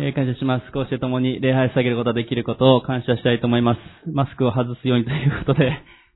えー感謝します。こうして共に礼拝を下げることができることを感謝したいと思います。マスクを外すようにということで、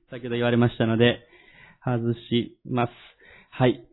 先ほど言われましたので、外します。はい。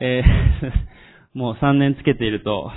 えー もう3年つけていると、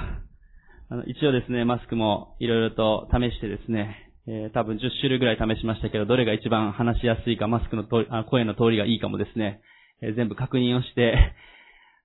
あの一応ですね、マスクもいろいろと試してですね、えー多分10種類ぐらい試しましたけど、どれが一番話しやすいか、マスクの通りあ声の通りがいいかもですね、えー全部確認をして、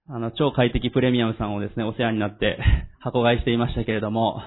あの、超快適プレミアムさんをですね、お世話になって 箱買いしていましたけれども、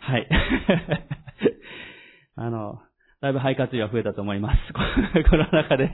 はい。あの、だいぶ肺活量が増えたと思います。この中で。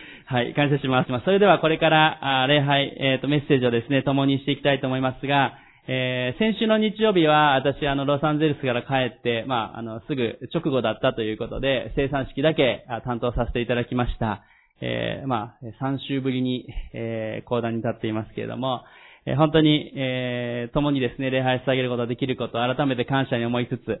はい、感謝します。それではこれから、礼拝、えっ、と、メッセージをですね、共にしていきたいと思いますが、えー先週の日曜日は、私、あの、ロサンゼルスから帰って、まあ、あの、すぐ直後だったということで、生産式だけ担当させていただきました。えーまあ、3週ぶりに、えー講談に立っていますけれども、えー本当に、えー共にですね、礼拝を捧げることができることを改めて感謝に思いつつ、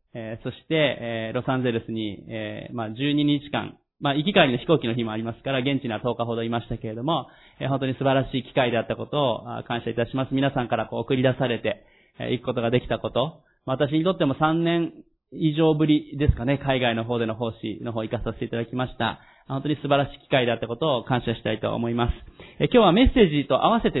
えーそして、えーロサンゼルスに、えーまあ、12日間、まあ、行き帰りの飛行機の日もありますから、現地には10日ほどいましたけれども、えー本当に素晴らしい機会であったことをあ感謝いたします。皆さんからこう送り出されて、えー行くことができたこと、ま私にとっても3年以上ぶりですかね、海外の方での奉仕の方行かさせていただきました。本当に素晴らしい機会であったことを感謝したいと思います。今日はメッセージと合わせて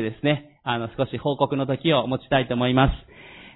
ですね、あの、少し報告の時を持ちたいと思います。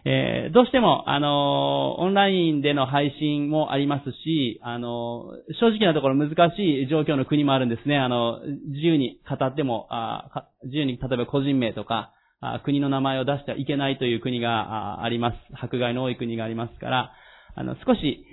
えーどうしても、あのオンラインでの配信もありますし、あの正直なところ難しい状況の国もあるんですね。あの、自由に語っても、あ自由に例えば個人名とか、あ国の名前を出してはいけないという国がああります。迫害の多い国がありますから、あの、少し、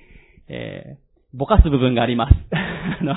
えーぼかす部分があります。あの、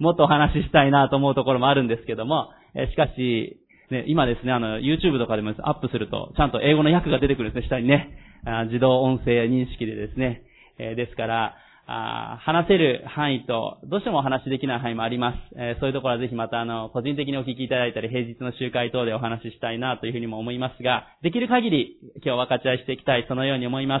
もっとお話ししたいなと思うところもあるんですけども、えしかし、ね、今ですね、あの、YouTube とかでもアップすると、ちゃんと英語の訳が出てくるんですね、下にね。あ自動音声認識でですね。えーですから、あ話せる範囲と、どうしてもお話しできない範囲もあります。えーそういうところはぜひまた、あの、個人的にお聞きいただいたり、平日の集会等でお話ししたいなというふうにも思いますが、できる限り今日分かち合いしていきたい、そのように思いま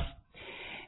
す。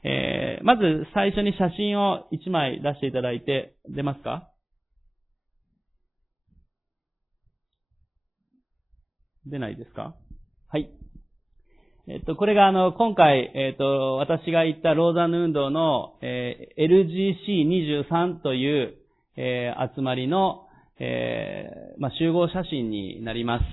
えーまず最初に写真を1枚出していただいて、出ますか？出ないですか？はい。えっと、これがあの、今回、えっと、私が言ったローザンヌ運動の、えー LGC23 という、えー集まりの、えーまあ、集合写真になります。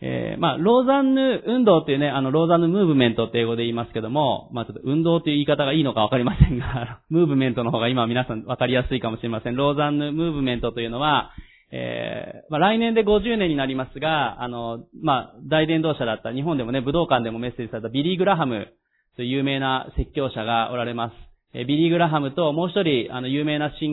えーまあ、ローザンヌ運動っていうね、あの、ローザンヌムーブメントって英語で言いますけども、まあ、ちょっと運動という言い方がいいのかわかりませんが、ムーブメントの方が今皆さんわかりやすいかもしれません。ローザンヌムーブメントというのは、えーまあ、来年で50年になりますが、あの、まあ、大伝道者だった、日本でもね、武道館でもメッセージされたビリー・グラハムという有名な説教者がおられます。えービリー・グラハムともう一人、あの、有名な神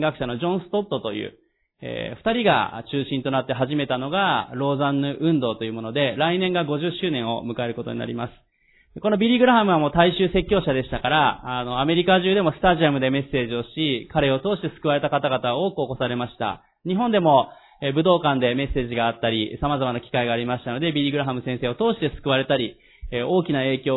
学者のジョン・ストットという、えー二人が中心となって始めたのが、ローザンヌ運動というもので、来年が50周年を迎えることになります。このビリー・グラハムはもう大衆説教者でしたから、あの、アメリカ中でもスタジアムでメッセージをし、彼を通して救われた方々は多く起こされました。日本でも、え武道館でメッセージがあったり、様々な機会がありましたので、ビリー・グラハム先生を通して救われたり、え大きな影響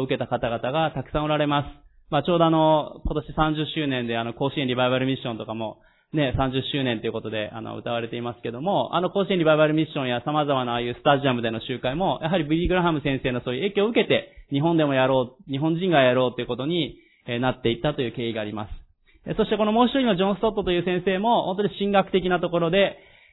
を受けた方々がたくさんおられます。まあ、ちょうどあの、今年30周年であの、甲子園リバイバルミッションとかも、ね、30周年ということで、あの、歌われていますけども、あの、甲子園リバイバルミッションや様々なああいうスタジアムでの集会も、やはりビリー・グラハム先生のそういう影響を受けて、日本でもやろう、日本人がやろうということに、えなっていったという経緯があります。そしてこのもう一人のジョン・ストットという先生も、本当に神学的なところで、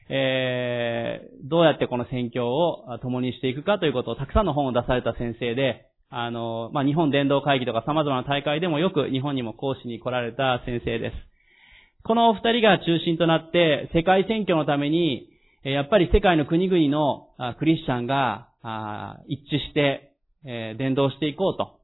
えーどうやってこの宣教を共にしていくかということをたくさんの本を出された先生で、あの、まあ、日本伝道会議とか様々な大会でもよく日本にも講師に来られた先生です。このお二人が中心となって、世界選挙のために、やっぱり世界の国々のクリスチャンが一致して、伝道していこうと。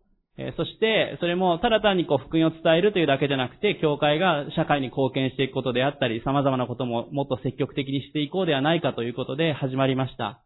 そして、それもただ単にこう福音を伝えるというだけじゃなくて、教会が社会に貢献していくことであったり、様々なことももっと積極的にしていこうではないかということで始まりました。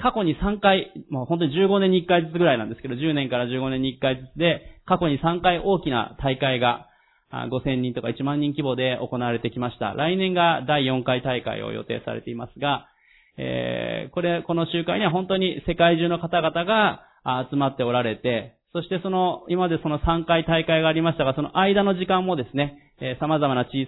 過去に3回、もう本当に15年に1回ずつぐらいなんですけど、10年から15年に1回ずつで、過去に3回大きな大会が、5000人とか1万人規模で行われてきました。来年が第4回大会を予定されていますが、えーこれ、この集会には本当に世界中の方々が集まっておられて、そしてその、今までその3回大会がありましたが、その間の時間もですね、えー様々な小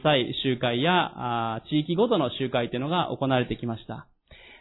さい集会や、地域ごとの集会というのが行われてきました。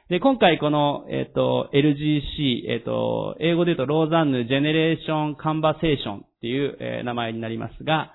で、今回この、えっ、と、LGC、えっ、と、英語で言うとローザンヌ・ジェネレーション・カンバセーションっていう、えー、名前になりますが、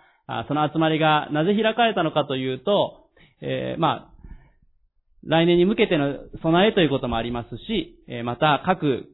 その集まりがなぜ開かれたのかというと、えー、まあ、来年に向けての備えということもありますし、また各、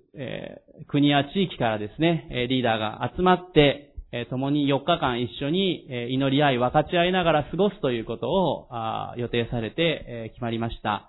国や地域からですね、リーダーが集まって、共に4日間一緒に祈り合い、分かち合いながら過ごすということを予定されて、決まりました。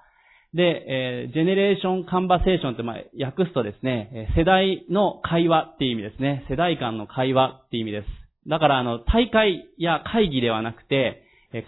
で、え、ジェネレーションカンバセーションって、訳すとですね、世代の会話っていう意味ですね。世代間の会話っていう意味です。だから、あの、大会や会議ではなくて、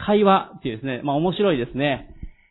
会話っていうですね、まあ、面白いですね。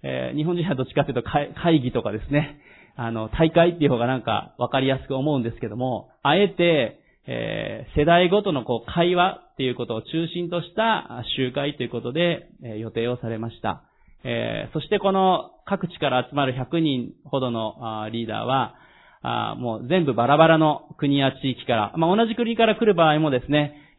えー、日本人はどっちかというと会議とかですね、あの、大会っていう方がなんかわかりやすく思うんですけども、あえて、えー、世代ごとのこう会話っていうことを中心とした集会ということで、えー、予定をされました。えー、そしてこの各地から集まる100人ほどのリーダーは、あもう全部バラバラの国や地域から、まあ、同じ国から来る場合もですね、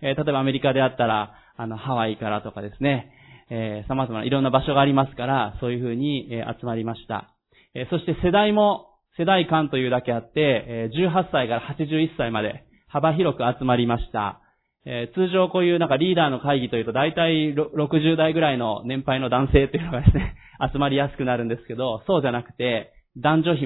え、例えばアメリカであったら、あの、ハワイからとかですね、えー、様々ないろんな場所がありますから、そういうふうに、え、集まりました。え、そして世代も、世代間というだけあって、え、18歳から81歳まで幅広く集まりました。え、通常こういうなんかリーダーの会議というと大体60代ぐらいの年配の男性というのがですね、集まりやすくなるんですけど、そうじゃなくて、男女比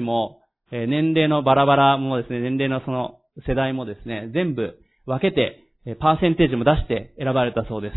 も、え、年齢のバラバラもですね、年齢のその世代もですね、全部分けて、えパーセンテージも出して選ばれたそうです。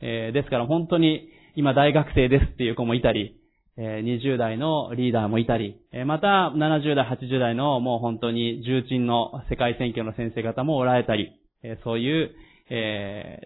えー、ですから本当に今大学生ですっていう子もいたり、えー、20代のリーダーもいたり、えー、また70代、80代のもう本当に重鎮の世界選挙の先生方もおられたり、えそういう、え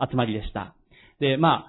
集まりでした。で、ま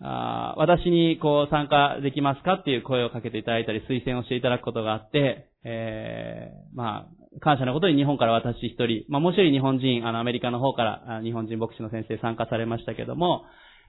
あ、あ私にこう参加できますかっていう声をかけていただいたり、推薦をしていただくことがあって、え、まあ、感謝のことに日本から私一人、まあもう一人日本人、あのアメリカの方から日本人牧師の先生参加されましたけども、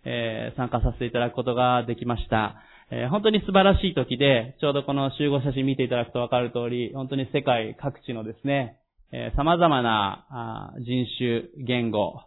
えー、参加させていただくことができました。えー、本当に素晴らしい時で、ちょうどこの集合写真見ていただくとわかる通り、本当に世界各地のですね、えー、様々なあ人種、言語、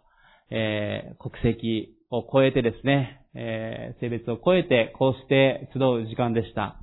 えー、国籍を超えてですね、えー、性別を超えて、こうして集う時間でした。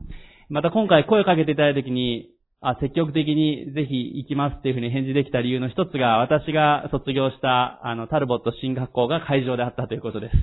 また今回声をかけていただいたときに、あ、積極的にぜひ行きますっていうふうに返事できた理由の一つが、私が卒業した、あの、タルボット進学校が会場であったということです。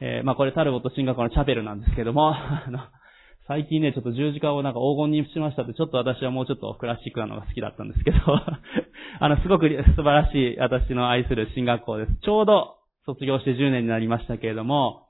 えー、まあこれタルボット進学校のチャペルなんですけども、あの、最近ね、ちょっと十字架をなんか黄金にしましたって、ちょっと私はもうちょっとクラシックなのが好きだったんですけど、あの、すごく素晴らしい私の愛する進学校です。ちょうど卒業して10年になりましたけれども、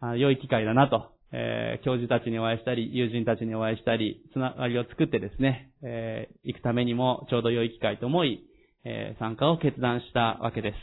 あ良い機会だなと、えー、教授たちにお会いしたり、友人たちにお会いしたり、つながりを作ってですね、えー、行くためにもちょうど良い機会と思い、えー、参加を決断したわけです。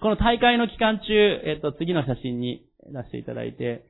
この大会の期間中、えっ、と、次の写真に出していただいて、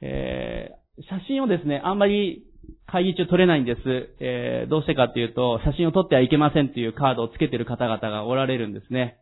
え写真をですね、あんまり会議中撮れないんです。え、どうしてかっていうと、写真を撮ってはいけませんっていうカードをつけてる方々がおられるんですね。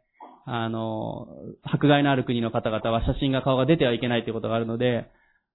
あの、迫害のある国の方々は写真が顔が出てはいけないということがあるので、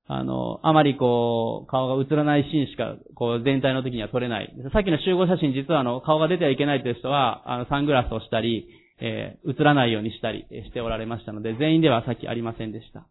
あの、あまりこう、顔が映らないシーンしか、こう、全体の時には撮れない。さっきの集合写真、実はあの、顔が出てはいけないという人は、あの、サングラスをしたり、えー、映らないようにしたりしておられましたので、全員ではさっきありませんでした。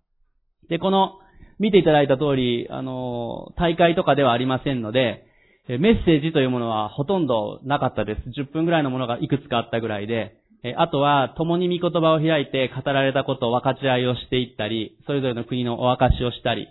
で、この、見ていただいた通り、あの、大会とかではありませんので、メッセージというものはほとんどなかったです。10分ぐらいのものがいくつかあったぐらいで、あとは、共に御言葉を開いて語られたことを分かち合いをしていったり、それぞれの国のお証しをしたり、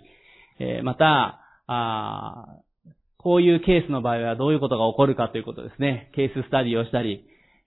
また、こういうケースの場合はどういうことが起こるかということですね。ケーススタディをしたり、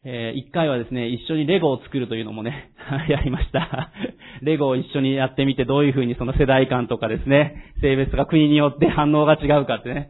え、一回はですね、一緒にレゴを作るというのもね、やりました。レゴを一緒にやってみてどういうふうにその世代間とかですね、性別が国によって反応が違うかってね。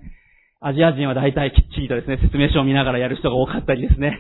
アジア人は大体きっちりとですね、説明書を見ながらやる人が多かったりですね。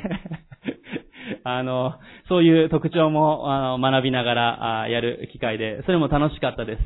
あの、そういう特徴もあの学びながらあやる機会で、それも楽しかったです。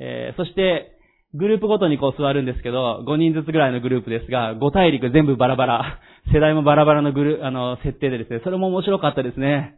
えー、そして、グループごとにこう座るんですけど、5人ずつぐらいのグループですが、5大陸全部バラバラ、世代もバラバラのグル、あの、設定でですね、それも面白かったですね。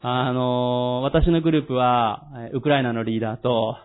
あの、私のグループは、ウクライナのリーダーと、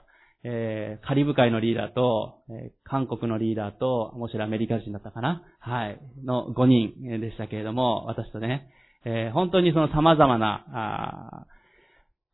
えー、カリブ海のリーダーと、えー、韓国のリーダーと、もしろアメリカ人だったかな？はい。の5人でしたけれども、私とね、えー、本当にその様々な、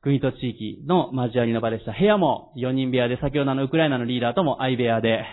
国と地域の交わりの場でした。部屋も4人部屋で、先ほどのウクライナのリーダーとも相部屋で、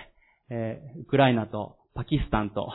えー、ウクライナとパキスタンと、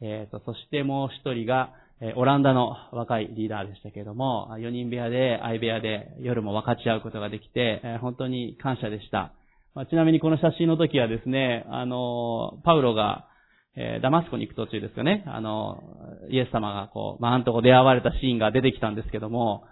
えっ、と、そしてもう一人が、えオランダの若いリーダーでしたけれども、4人部屋で、相部屋で夜も分かち合うことができて、え本当に感謝でした。まあ、ちなみにこの写真の時はですね、あの、パウロが、えー、ダマスコに行く途中ですかね、あの、イエス様がこう、まああ、んとこ出会われたシーンが出てきたんですけども、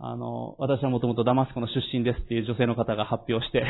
あの、私はもともとダマスコの出身ですっていう女性の方が発表して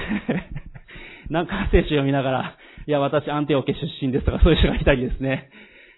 なんか聖書読みながら、いや、私アンテオケ出身ですとかそういう人がいたりですね、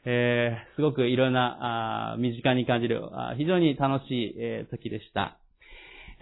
えー、すごくいろんな、あ身近に感じるあ、非常に楽しい、えー、時でした。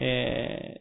え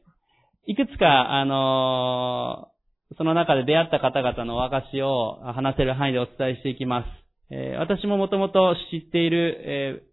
ー、いくつか、あのその中で出会った方々のお証を話せる範囲でお伝えしていきます。えー、私ももともと知っている、え、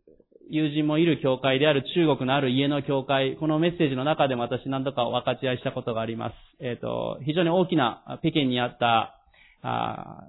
友人もいる教会である中国のある家の教会、このメッセージの中でも私何度か分かち合いしたことがあります。えっ、ー、と、非常に大きな北京にあったあ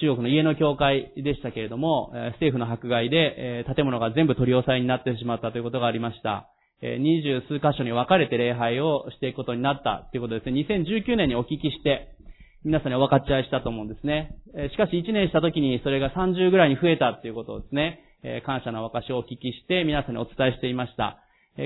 中国の家の教会でしたけれども、政府の迫害で建物が全部取り押さえになってしまったということがありました。二十数箇所に分かれて礼拝をしていくことになったということですね。2019年にお聞きして、皆さんにお分かち合いしたと思うんですね。しかし1年した時にそれが30ぐらいに増えたということですね、感謝の証をお聞きして皆さんにお伝えしていました。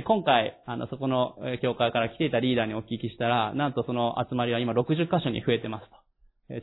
今回、あの、そこの教会から来ていたリーダーにお聞きしたら、なんとその集まりは今60箇所に増えてますと。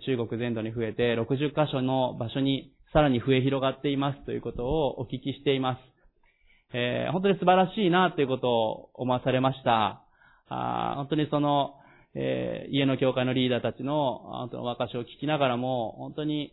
中国全土に増えて60カ所の場所にさらに増え広がっていますということをお聞きしています。えー、本当に素晴らしいなということを思わされました。あ本当にその、えー、家の教会のリーダーたちの、本当の若しを聞きながらも、本当に、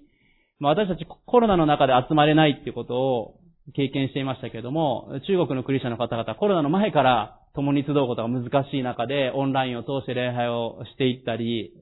私たちコロナの中で集まれないっていうことを経験していましたけれども、中国のクリスチャンの方々、コロナの前から共に集うことが難しい中で、オンラインを通して礼拝をしていったり、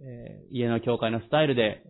家の教会のスタイルで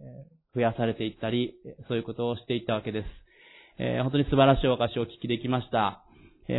増やされていったり、そういうことをしていったわけです。本当に素晴らしいお証をお聞きできました。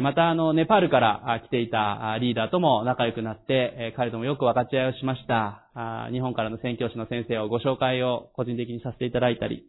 また、あの、ネパールから来ていたリーダーとも仲良くなって、彼ともよく分かち合いをしました。日本からの宣教師の先生をご紹介を個人的にさせていただいたり、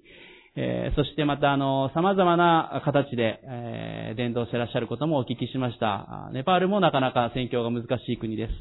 えー、そしてまた、あの、様々な形で、えー、伝道してらっしゃることもお聞きしました。ネパールもなかなか宣教が難しい国です。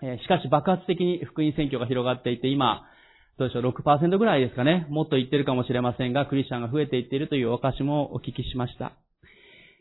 えー、しかし爆発的に福音宣教が広がっていて、今、どうでしょう、6%ぐらいですかね。もっと言ってるかもしれませんが、クリスチャンが増えていっているというお証もお聞きしました。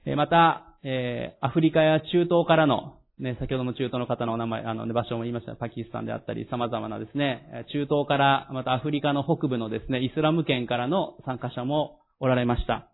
えまた、えアフリカや中東からのね、先ほども中東の方のお名前、あの、場所も言いましたパキスタンであったり、様々なですね、中東から、またアフリカの北部のですね、イスラム圏からの参加者もおられました。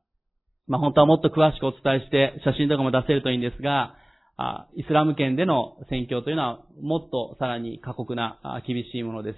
まあ、本当はもっと詳しくお伝えして、写真とかも出せるといいんですが、あイスラム圏での宣教というのは、もっとさらに過酷な、厳しいものです。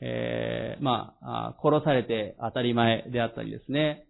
えー、まあ、殺されて当たり前であったりですね、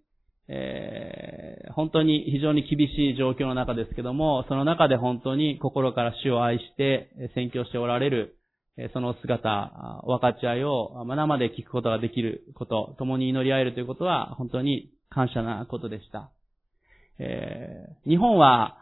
えー、本当に非常に厳しい状況の中ですけども、その中で本当に心から主を愛して宣教しておられる、その姿、分かち合いを生で聞くことができること、共に祈り合えるということは本当に感謝なことでした。えー、日本は、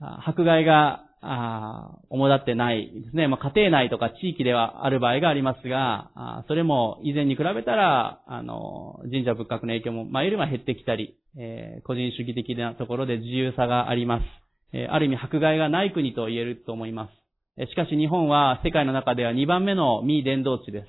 迫害があ主だってないですね。まあ、家庭内とか地域ではある場合がありますが、あそれも以前に比べたら、あの、神社仏閣の影響も前よりは減ってきたり、えー、個人主義的なところで自由さがあります。えー、ある意味迫害がない国と言えると思います。えしかし日本は世界の中では2番目の未伝道地です。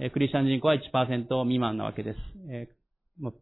えクリスチャン人口は1%未満なわけです。え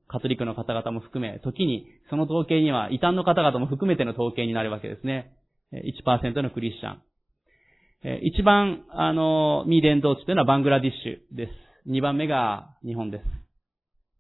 カトリックの方々も含め、時にその統計には異端の方々も含めての統計になるわけですね。1%のクリスチャン。一番、あの、未伝道地というのはバングラディッシュです。二番目が日本で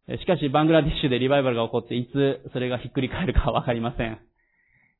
す。しかし、バングラディッシュでリバイバルが起こって、いつそれがひっくり返るかわかりません。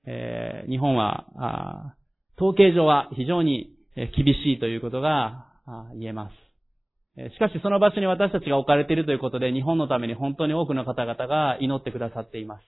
えー、日本は、統計上は非常に厳しいということが言えます。しかしその場所に私たちが置かれているということで、日本のために本当に多くの方々が祈ってくださっています。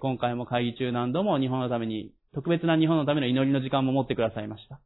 今回も会議中何度も日本のために特別な日本のための祈りの時間も持ってくださいました。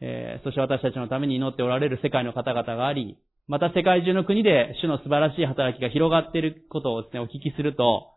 え、そして私たちのために祈っておられる世界の方々があり、また世界中の国で主の素晴らしい働きが広がっていることをですね、お聞きすると、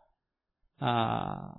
あ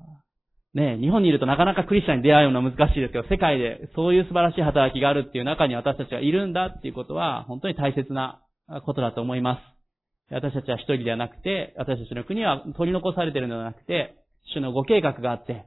ね、日本にいるとなかなかクリスチャンに出会うのは難しいですけど、世界でそういう素晴らしい働きがあるっていう中に私たちがいるんだっていうことは、本当に大切なことだと思います。私たちは一人ではなくて、私たちの国は取り残されているのではなくて、主のご計画があって、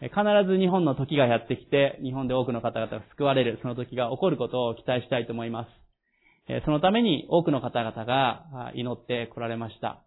必ず日本の時がやってきて、日本で多くの方々が救われる、その時が起こることを期待したいと思います。そのために多くの方々が祈って来られました。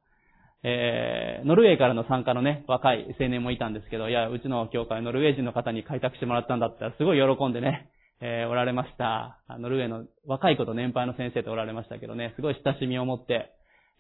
えー、ノルウェーからの参加のね、若い青年もいたんですけど、いや、うちの教会ノルウェー人の方に開拓してもらったんだったら、すごい喜んでね、えー、おられました。ノルウェーの若い子と年配の先生とおられましたけどね、すごい親しみを持って、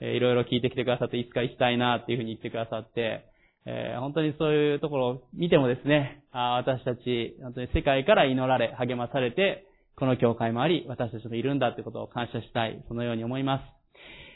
えー、いろいろ聞いてきてくださって、いつか行きたいなっていうふうに言ってくださって、えー、本当にそういうところを見てもですね、あ私たち、本当に世界から祈られ、励まされて、この教会もあり、私たちもいるんだということを感謝したい、そのように思います。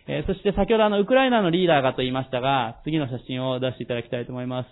えー、そして先ほどあの、ウクライナのリーダーがと言いましたが、次の写真を出していただきたいと思います。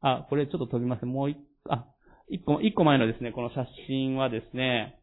あ、これちょっと飛びます。もう一、あ、一個、一個前のですね、この写真はですね、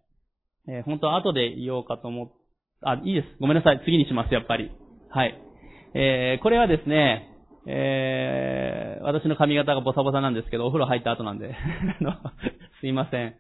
えー、本当は後で言おうかと思っ、あ、いいです。ごめんなさい。次にします、やっぱり。はい。えー、これはですね、えー、私の髪型がボサボサなんですけど、お風呂入った後なんで すいません。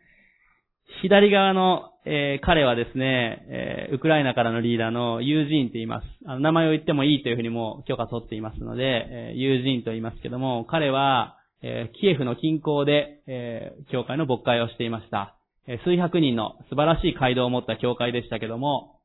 左側の、えー、彼はですね、えー、ウクライナからのリーダーのユージーンって言います。あの名前を言ってもいいというふうにも許可取っていますので、えー、ユージーンと言いますけども、彼は、えー、キエフの近郊で、えー、教会の牧会をしていました。え、数百人の素晴らしい街道を持った教会でしたけども、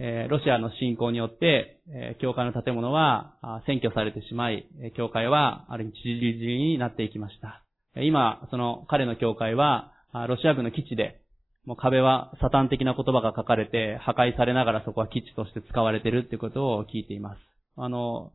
えー、ロシアの侵攻によって、えー、教会の建物は占拠されてしまい、教会はある意味散り散りになっていきました。今、その彼の教会は、ロシア軍の基地で、もう壁はサタン的な言葉が書かれて破壊されながらそこは基地として使われているっていうことを聞いています。あの、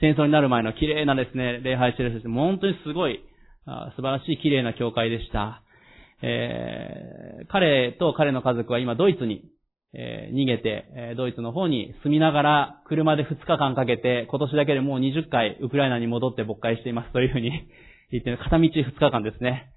戦争になる前の綺麗なですね、礼拝してる人本当にすごい、素晴らしい綺麗な教会でした。えー、彼と彼の家族は今ドイツに、えー、逃げて、えー、ドイツの方に住みながら車で2日間かけて今年だけでもう20回ウクライナに戻って牧会していますというふうに 言って片道2日間ですね。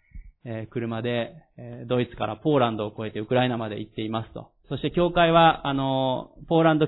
え車で、えドイツからポーランドを越えてウクライナまで行っていますと。そして教会は、あの、ポーランド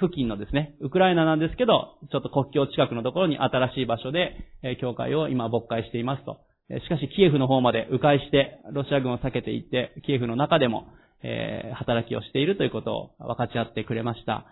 付近のですね、ウクライナなんですけど、ちょっと国境近くのところに新しい場所で、え教会を今牧会していますと。しかし、キエフの方まで迂回して、ロシア軍を避けていって、キエフの中でも、え働きをしているということを分かち合ってくれました。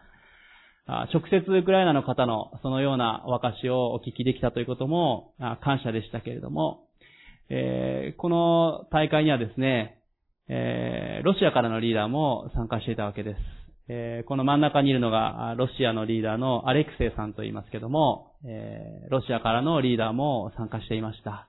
直接ウクライナの方のそのようなお証をお聞きできたということも感謝でしたけれども、えー、この大会にはですね、えー、ロシアからのリーダーも参加していたわけです。えー、この真ん中にいるのが、ロシアのリーダーのアレクセイさんと言いますけども、え、ロシアからのリーダーも参加していました。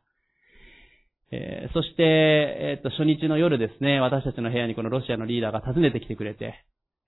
えー、そして、えっと、初日の夜ですね、私たちの部屋にこのロシアのリーダーが訪ねてきてくれて、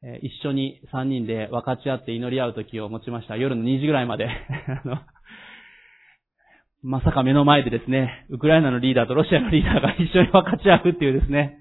え一緒に3人で分かち合って祈り合う時を持ちました。夜の2時ぐらいまで あの、まさか目の前でですね、ウクライナのリーダーとロシアのリーダーが一緒に分かち合うっていうですね、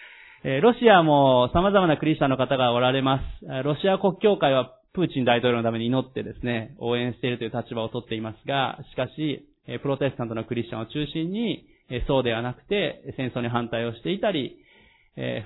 えロシアも様々なクリスチャンの方がおられます。ロシア国教会はプーチン大統領のために祈ってですね、応援しているという立場をとっていますが、しかし、プロテスタントのクリスチャンを中心に、そうではなくて、戦争に反対をしていたり、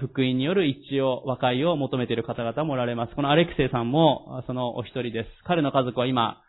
福音による一致を、和解を求めている方々もおられます。このアレクセイさんも、そのお一人です。彼の家族は今、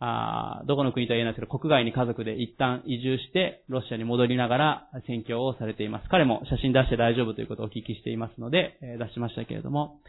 あどこの国とは言えないですけど、国外に家族で一旦移住して、ロシアに戻りながら宣教をされています。彼も写真出して大丈夫ということをお聞きしていますので、え出しましたけれども、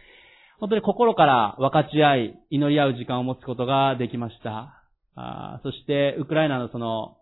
本当に心から分かち合い、祈り合う時間を持つことができました。あそして、ウクライナのその、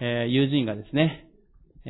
え、友人がですね、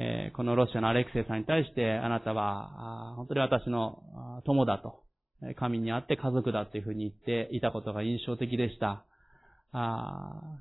え、このロシアのアレクセイさんに対して、あなたは、本当に私の友だと、神にあって家族だというふうに言っていたことが印象的でした。あ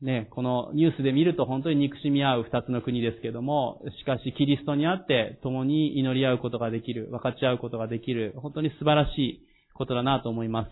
ね、このニュースで見ると本当に憎しみ合う二つの国ですけども、しかしキリストにあって共に祈り合うことができる、分かち合うことができる、本当に素晴らしいことだなと思います。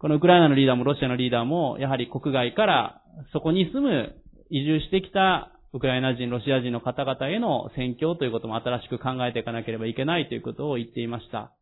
このウクライナのリーダーもロシアのリーダーも、やはり国外からそこに住む移住してきたウクライナ人、ロシア人の方々への宣教ということも新しく考えていかなければいけないということを言っていました。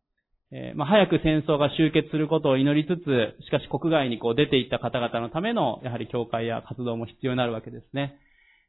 えー、まあ、早く戦争が終結することを祈りつつ、しかし国外にこう出ていった方々のための、やはり教会や活動も必要になるわけですね。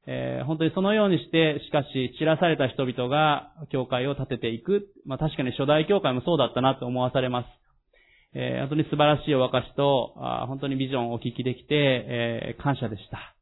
えー、本当にそのようにして、しかし散らされた人々が教会を建てていく。まあ、確かに初代教会もそうだったなと思わされます。えー、本当に素晴らしいお証と、あ本当にビジョンをお聞きできて、えー、感謝でした。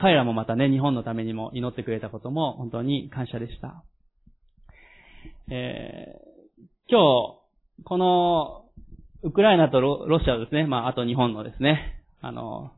彼らもまたね、日本のためにも祈ってくれたことも本当に感謝でした。えー今日、この、ウクライナとロシアですね、まあ、あと日本のですね、あの、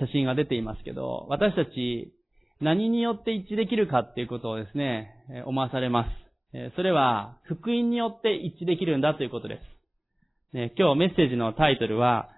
写真が出ていますけど、私たち、何によって一致できるかっていうことをですね、思わされます。それは、福音によって一致できるんだということです。今日メッセージのタイトルは、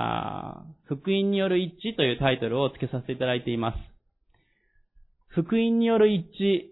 あ福音による一致というタイトルを付けさせていただいています。福音による一致。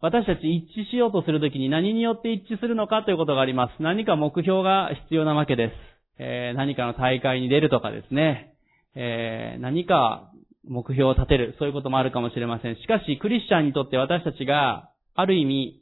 私たち一致しようとするときに何によって一致するのかということがあります。何か目標が必要なわけです。えー、何かの大会に出るとかですね。えー、何か目標を立てる。そういうこともあるかもしれません。しかし、クリスチャンにとって私たちが、ある意味、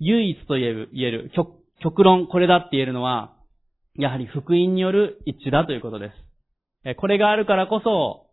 唯一と言える、極論これだって言えるのは、やはり福音による一致だということです。これがあるからこそ、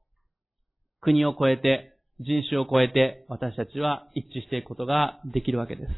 国を超えて、人種を超えて、私たちは一致していくことができるわけです。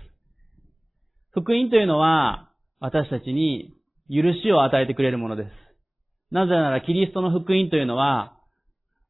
福音というのは、私たちに許しを与えてくれるものです。なぜなら、キリストの福音というのは、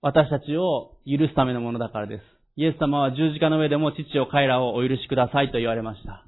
私たちを許すためのものだからです。イエス様は十字架の上でも父を彼らをお許しくださいと言われました。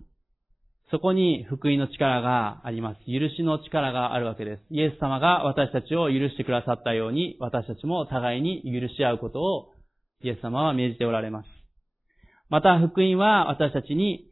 そこに福音の力があります。許しの力があるわけです。イエス様が私たちを許してくださったように、私たちも互いに許し合うことをイエス様は命じておられます。また、福音は私たちに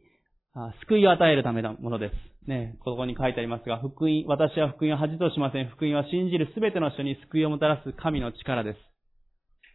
救いを与えるためのものです。ね、ここに書いてありますが、福音、私は福音を恥としません。福音は信じるすべての人に救いをもたらす神の力です。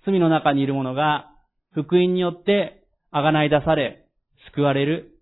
罪の中にいる者が福音によって贖い出され、救われる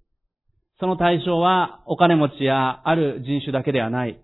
その対象はお金持ちやある人種だけではない。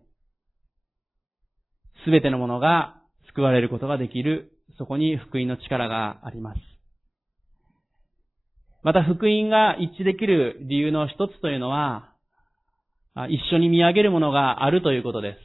すべてのものが救われることができる、そこに福音の力があります。また福音が一致できる理由の一つというのは、一緒に見上げるものがあるということです。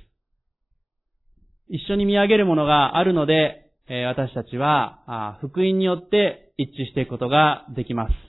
一緒に見上げるものがあるので、私たちは福音によって一致していくことができます。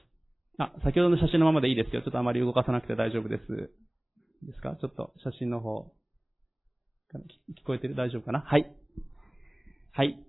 あ、先ほどの写真のままでいいですけど、ちょっとあまり動かさなくて大丈夫です。ですか？ちょっと写真の方、聞こえてる？大丈夫かな？はい。はい。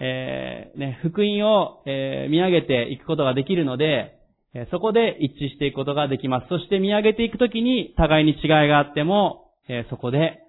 えー、ね、福音を、えー、見上げていくことができるので、えー、そこで一致していくことができます。そして見上げていくときに、互いに違いがあっても、えー、そこで、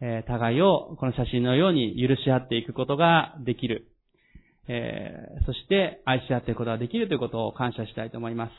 えー、互いをこの写真のように許し合っていくことができる。えー、そして愛し合っていくことができるということを感謝したいと思います。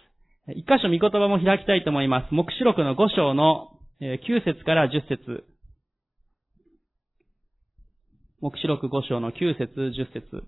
一箇所見言葉も開きたいと思います。目視録の5章の9節から10節。目視録5章の9節10節。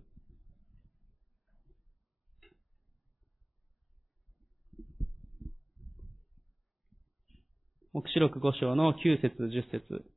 目視録5章の9節10節。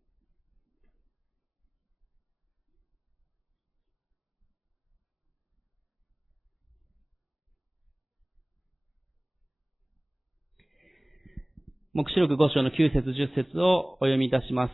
目視録5章の9節10節をお読みいたします。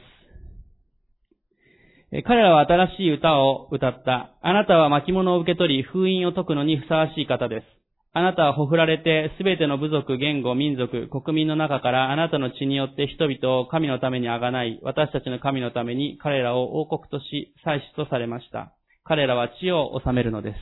彼らは新しい歌を歌った。あなたは巻物を受け取り、封印を解くのにふさわしい方です。あなたはほふられて、すべての部族、言語、民族、国民の中からあなたの血によって人々を神のためにあがない、私たちの神のために彼らを王国とし、祭司とされました。彼らは地を治めるのです。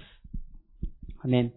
アメン。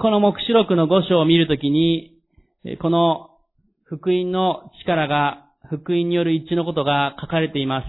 この目視録の5章を見るときに、この福音の力が、福音による一致のことが書かれています。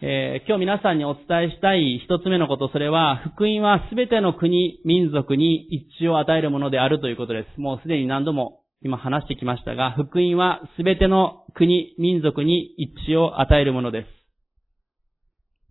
えー、今日皆さんにお伝えしたい一つ目のこと、それは、福音はすべての国、民族に一致を与えるものであるということです。もうすでに何度も今話してきましたが、福音はすべての国、民族に一致を与えるものです。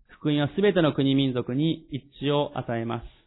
福音はすべての国、民族に一致を与えます。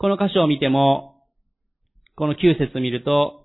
この箇所を見ても、この9節見ると、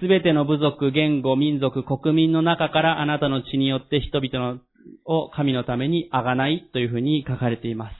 すべての部族、言語、民族、国民の中からあなたの血によって人々のを神のためにあがないというふうに書かれています。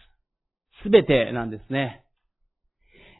すべてなんですね。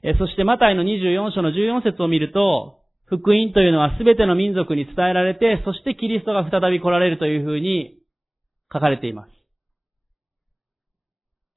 えそしてマタイの24章の14節を見ると、福音というのはすべての民族に伝えられて、そしてキリストが再び来られるというふうに書かれています。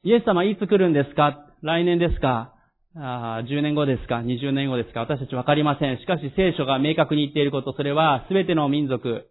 イエス様いつ来るんですか？来年ですか？あ10年後ですか ?20 年後ですか私たちわかりません。しかし聖書が明確に言っていること、それは全ての民族、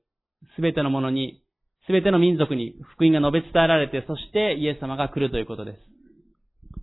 全てのものに、全ての民族に福音が述べ伝えられて、そしてイエス様が来るということです。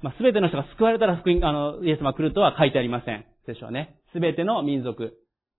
まあ、全ての人が救われたら福音、あの、イエス様が来るとは書いてありません。聖書はね。全ての民族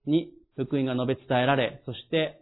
に福音が述べ伝えられ、そして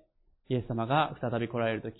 イエス様が再び来られるとき。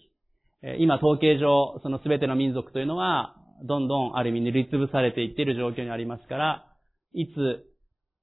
今統計上、その全ての民族というのは、どんどんある意味塗りつぶされていっている状況にありますから、いつ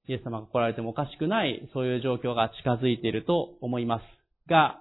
イエス様が来られてもおかしくない、そういう状況が近づいていると思います。が、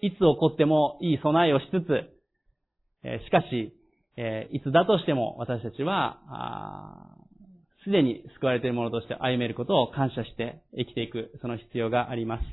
いつ起こってもいい備えをしつつ、しかし、いつだとしても私たちは、すでに救われているものとして歩めることを感謝して生きていく、その必要があります。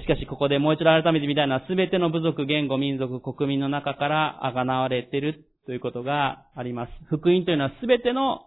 しかし、ここでもう一度改めてみたいのは、すべての部族、言語、民族、国民の中からあがなわれているということがあります。福音というのはすべての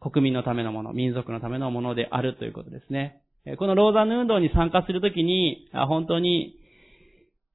国民のためのもの、民族のためのものであるということですね。このローザンヌ運動に参加するときに、本当に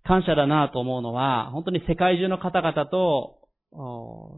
感謝だなと思うのは、本当に世界中の方々と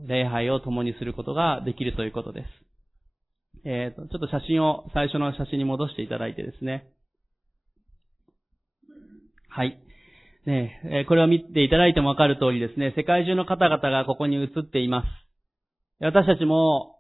礼拝を共にすることができるということです。えーと、ちょっと写真を最初の写真に戻していただいてですね。はい。ね、これを見ていただいてもわかる通りですね、世界中の方々がここに映っています。私たちも、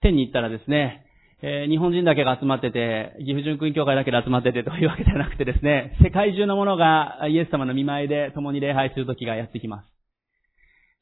天に行ったらですね、えー、日本人だけが集まってて、岐阜純君教会だけで集まっててというわけではなくてですね、世界中のものがイエス様の見舞いで共に礼拝する時がやってきます。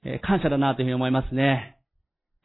えー、感謝だなというふうに思いますね。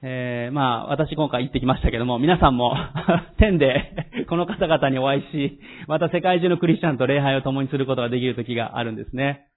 えー、まあ、私今回行ってきましたけども、皆さんも 天でこの方々にお会いし、また世界中のクリスチャンと礼拝を共にすることができる時があるんですね。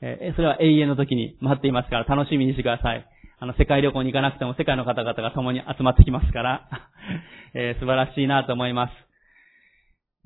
えー、それは永遠の時に待っていますから楽しみにしてください。あの、世界旅行に行かなくても世界の方々が共に集まってきますから、えー、素晴らしいなと思います。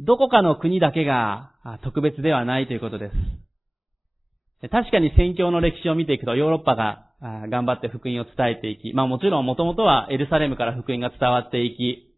どこかの国だけが特別ではないということです。確かに宣教の歴史を見ていくと、ヨーロッパが頑張って福音を伝えていき、まあもちろんもともとはエルサレムから福音が伝わっていき、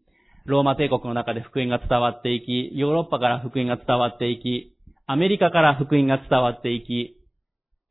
ローマ帝国の中で福音が伝わっていき、ヨーロッパから福音が伝わっていき、アメリカから福音が伝わっていき、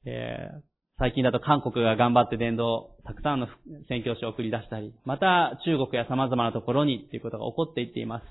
えー、最近だと韓国が頑張って伝道、たくさんの宣教師を送り出したり、また中国や様々なところにということが起こっていっていま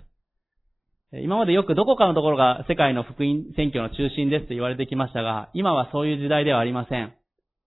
す。今までよくどこかのところが世界の福音宣教の中心ですと言われてきましたが、今はそういう時代ではありません。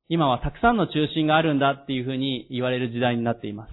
今はたくさんの中心があるんだっていうふうに言われる時代になっています。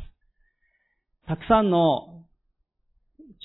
たくさんの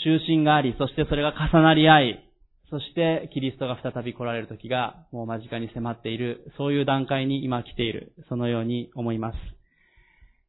中心があり、そしてそれが重なり合い、そしてキリストが再び来られる時がもう間近に迫っている、そういう段階に今来ている、そのように思います。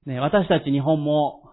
ね、私たち日本も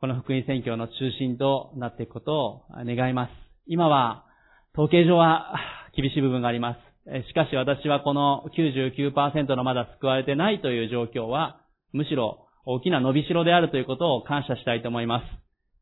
この福音宣教の中心となっていくことを願います。今は統計上は厳しい部分があります。しかし私はこの99%のまだ救われてないという状況は、むしろ大きな伸びしろであるということを感謝したいと思います。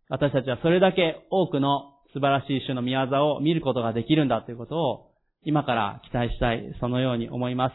私たちはそれだけ多くの素晴らしい主の宮業を見ることができるんだということを今から期待したい、そのように思います。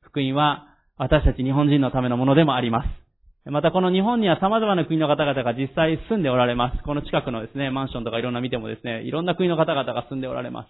福音は私たち日本人のためのものでもあります。またこの日本には様々な国の方々が実際住んでおられます。この近くのですね、マンションとかいろんな見てもですね、いろんな国の方々が住んでおられま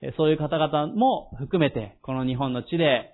す。そういう方々も含めて、この日本の地で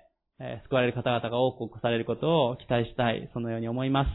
救われる方々が多く起こされることを期待したい、そのように思います。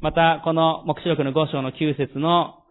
また、この目視録の5章の9節の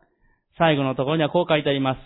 最後のところにはこう書いてあります。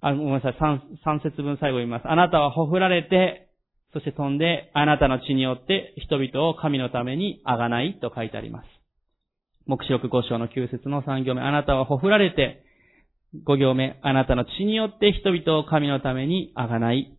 あ、ごめんなさい、3, 3節分最後言います。あなたはほふられて、そして飛んで、あなたの血によって人々を神のためにあがないと書いてあります。目視録5章の9節の3行目、あなたはほふられて、5行目、あなたの血によって人々を神のためにあがない。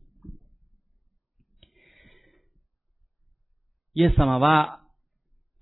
イエス様は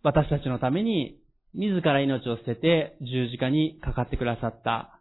私たちのために自ら命を捨てて十字架にかかってくださった。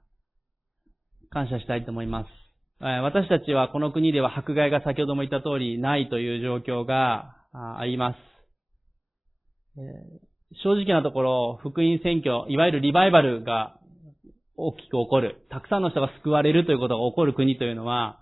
感謝したいと思います。私たちはこの国では迫害が先ほども言った通りないという状況があります。正直なところ、福音選挙、いわゆるリバイバルが大きく起こる。たくさんの人が救われるということが起こる国というのは、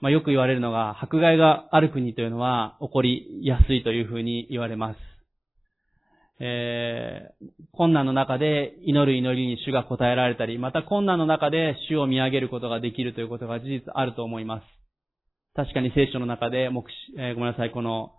まあ、よく言われるのが、迫害がある国というのは起こりやすいというふうに言われます。えー、困難の中で祈る祈りに主が答えられたり、また困難の中で主を見上げることができるということが事実あると思います。確かに聖書の中で、目えー、ごめんなさい、この、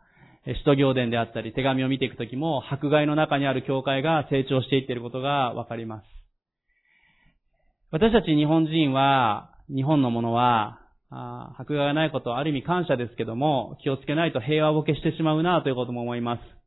使徒行伝であったり、手紙を見ていくときも、迫害の中にある教会が成長していっていることがわかります。私たち日本人は、日本のものは、迫害がないことはある意味感謝ですけども、気をつけないと平和ボケしてしまうなということも思います。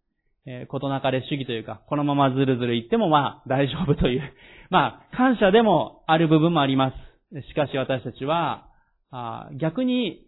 えー、ことなかれ主義というか、このままずるずる言ってもまあ大丈夫という、まあ感謝でもある部分もあります。しかし私たちは、あ逆に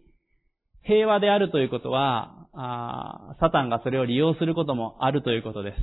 平和であるということは、あサタンがそれを利用することもあるということです。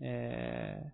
え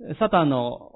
ー、サタンの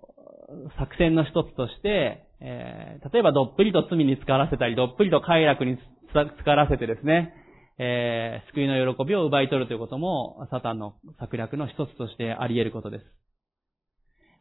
作戦の一つとして、えー、例えばどっぷりと罪に使わせたり、どっぷりと快楽に使わせてですね、えー、救いの喜びを奪い取るということも、サタンの策略の一つとしてあり得ることです。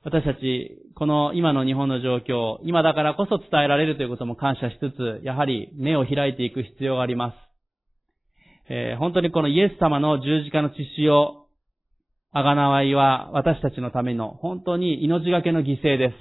私たち、この今の日本の状況、今だからこそ伝えられるということも感謝しつつ、やはり目を開いていく必要があります。えー、本当にこのイエス様の十字架の血潮、あがなわいは私たちのための本当に命がけの犠牲で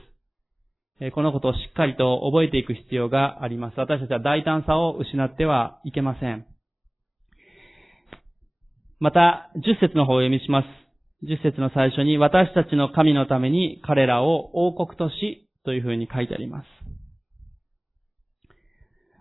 す。このことをしっかりと覚えていく必要があります。私たちは大胆さを失ってはいけません。また、10節の方を読みします。10節の最初に、私たちの神のために彼らを王国とし、というふうに書いてあります。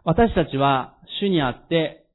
私たちは主にあって、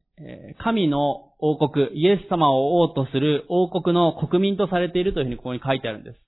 神の王国、イエス様を王とする王国の国民とされているというふうにここに書いてあるんです。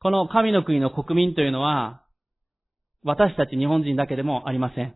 この神の国の国民というのは、私たち日本人だけでもありません。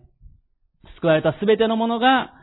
救われたすべてのものが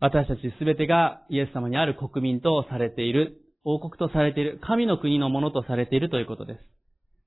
私たちすべてがイエス様にある国民とされている、王国とされている、神の国のものとされているということです。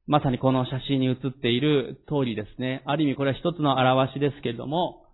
まさにこの写真に写っている通りですね。ある意味これは一つの表しですけれども、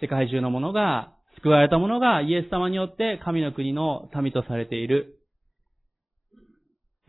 世界中のものが、救われたものがイエス様によって神の国の民とされている。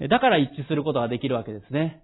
だから一致することができるわけですね。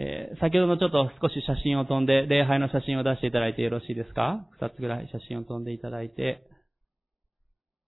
えー、先ほどのちょっと少し写真を飛んで、礼拝の写真を出していただいてよろしいですか？二つぐらい写真を飛んでいただいて。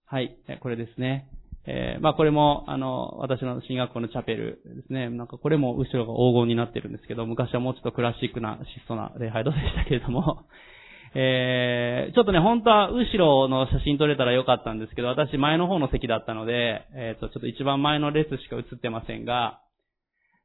はい、これですね。えー、まあこれも、あの、私の進学校のチャペルですね。なんかこれも後ろが黄金になってるんですけど、昔はもうちょっとクラシックな質素な礼拝堂でしたけれども、えー、ちょっとね、本当は後ろの写真撮れたらよかったんですけど、私前の方の席だったので、えっ、ー、と、ちょっと一番前の列しか映ってませんが、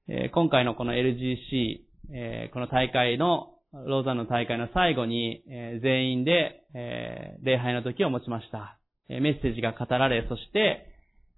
え今回のこの LGC、えこの大会の、ローザンの大会の最後に、え全員で、え礼拝の時を持ちました。えメッセージが語られ、そして、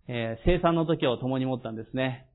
え生産の時を共に持ったんですね。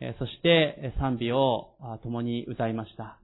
えそして、賛美を共に歌いました。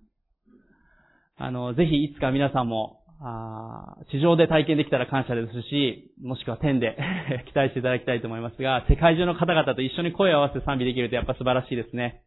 あの、ぜひいつか皆さんも、あ地上で体験できたら感謝ですし、もしくは天で 期待していただきたいと思いますが、世界中の方々と一緒に声を合わせて賛美できるとやっぱ素晴らしいですね。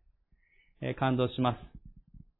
え感動します。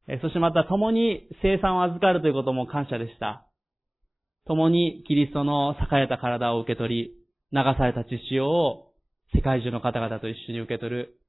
えそしてまた共に生産を預かるということも感謝でした。共にキリストの栄えた体を受け取り、流された血潮を世界中の方々と一緒に受け取る、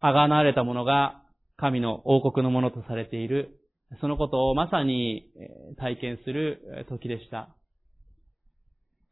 あがなわれたものが神の王国のものとされている、そのことをまさに体験する時でした。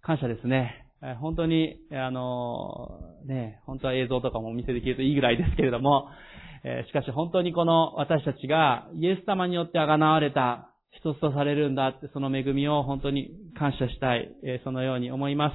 感謝ですね。本当に、あの、ね、本当は映像とかもお見せできるといいぐらいですけれども、えしかし本当にこの私たちがイエス様によってあがなわれた一つとされるんだって、その恵みを本当に感謝したい、えそのように思います。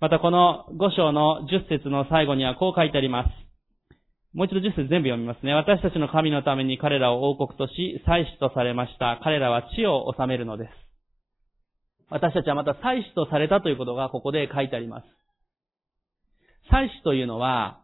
またこの5章の10節の最後にはこう書いてあります。もう一度10節全部読みますね。私たちの神のために彼らを王国とし、祭司とされました。彼らは地を治めるのです。私たちはまた祭司とされたということがここで書いてあります。祭司というのは、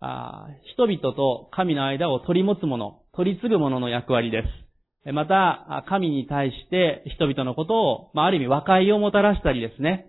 あ人々と神の間を取り持つ者、取り継ぐ者の役割です。また、神に対して人々のことを、まあ、ある意味和解をもたらしたりですね、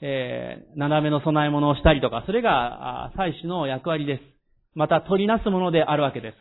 えー、斜めの備え物をしたりとか、それが、祭司の役割です。また、取りなすものであるわけです。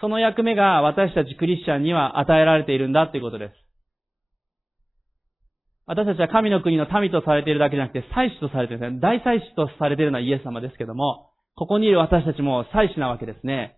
その役目が私たちクリスチャンには与えられているんだということです。私たちは神の国の民とされているだけじゃなくて、祭司とされているんですね。大祭司とされているのはイエス様ですけども、ここにいる私たちも祭司なわけですね。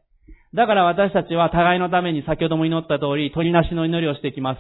だから私たちは互いのために先ほども祈った通り、取りなしの祈りをしていきます。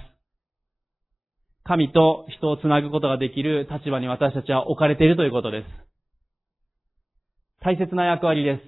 神と人をつなぐことができる立場に私たちは置かれているということです。大切な役割で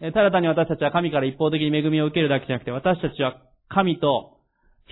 す。ただ単に私たちは神から一方的に恵みを受けるだけじゃなくて、私たちは神と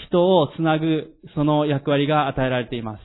人をつなぐその役割が与えられています。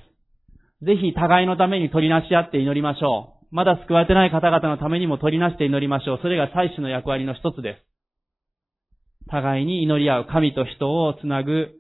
ぜひ互いのために取りなし合って祈りましょう。まだ救われてない方々のためにも取りなして祈りましょう。それが祭司の役割の一つです。互いに祈り合う神と人をつなぐ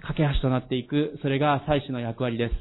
架け橋となっていく、それが祭司の役割です。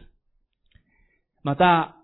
また、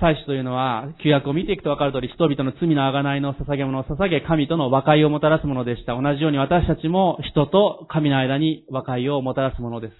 祭司というのは、旧約を見ていくと分かる通り、人々の罪の贖いの捧げ物を捧げ、神との和解をもたらすものでした。同じように私たちも人と神の間に和解をもたらすものです。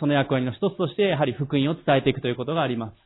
その役割の一つとして、やはり福音を伝えていくということがあります。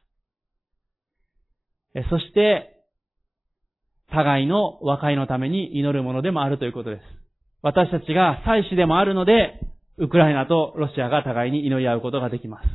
そして、互いの和解のために祈るものでもあるということです。私たちが祭司でもあるので、ウクライナとロシアが互いに祈り合うことができます。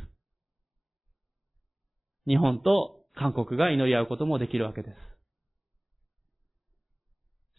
日本と韓国が祈り合うこともできるわけです。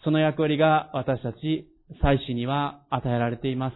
その役割が私たち祭司には与えられています。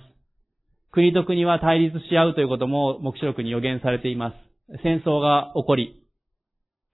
国と国は対立し合うということも目視録に予言されています。戦争が起こり、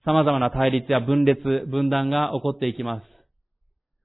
様々な対立や分裂、分断が起こっていきます。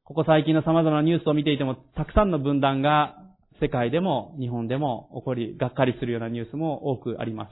ここ最近の様々なニュースを見ていても、たくさんの分断が世界でも日本でも起こり、がっかりするようなニュースも多くあります。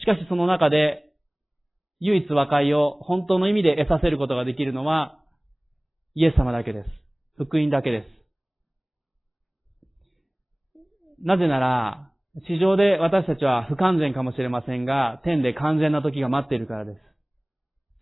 しかしその中で、唯一和解を本当の意味で得させることができるのは、イエス様だけです。福音だけです。なぜなら、地上で私たちは不完全かもしれませんが、天で完全な時が待っているからです。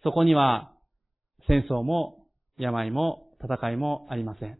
そこには、戦争も、病も、戦いもありません。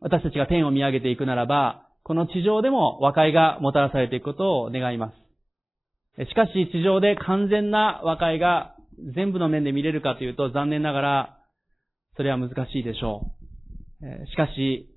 私たちが天を見上げていくならば、この地上でも和解がもたらされていくことを願います。しかし、地上で完全な和解が全部の面で見れるかというと、残念ながら、それは難しいでしょう。しかし、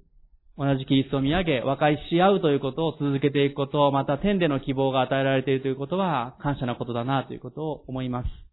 同じキリストを見上げ、和解し合うということを続けていくこと、また天での希望が与えられているということは感謝なことだなということを思います。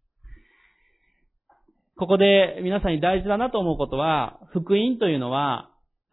ここで皆さんに大事だなと思うことは、福音というのは、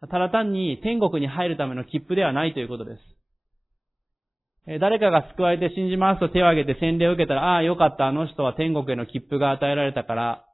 ただ単に天国に入るための切符ではないということです。誰かが救われて信じますと手を挙げて洗礼を受けたら、ああ、よかった、あの人は天国への切符が与えられたから、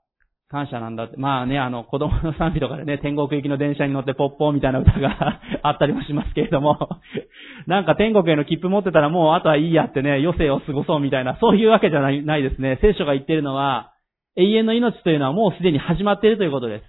感謝なんだって。まあね、あの、子供の賛美とかでね、天国行きの電車に乗ってポッポーみたいな歌が あったりもしますけれども、なんか天国への切符持ってたらもうあとはいいやってね、余生を過ごそうみたいな、そういうわけじゃないないですね。聖書が言ってるのは、永遠の命というのはもうすでに始まっているということです。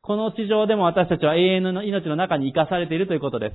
この地上でも私たちは永遠の命の中に生かされているということです。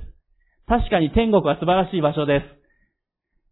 確かに天国は素晴らしい場所です。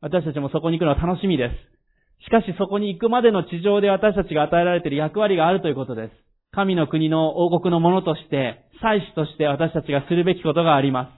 私たちもそこに行くのは楽しみです。しかしそこに行くまでの地上で私たちが与えられている役割があるということです。神の国の王国のものとして、祭司として私たちがするべきことがありま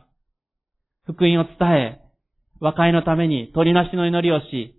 す。福音を伝え、和解のために取りなしの祈りをし、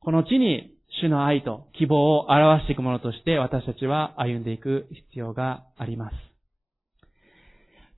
この地に主の愛と希望を表していくものとして私たちは歩んでいく必要があります。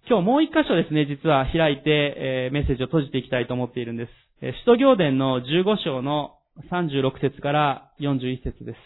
今日もう一箇所ですね、実は開いて、えー、メッセージを閉じていきたいと思っているんです。使徒行伝の15章の36節から41節です。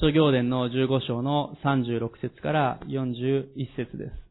使徒行伝の15章の36節から41節です。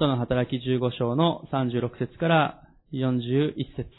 使徒の働き15章の36節から41節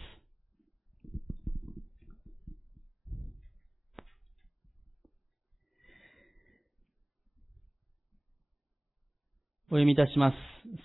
お読みいたします。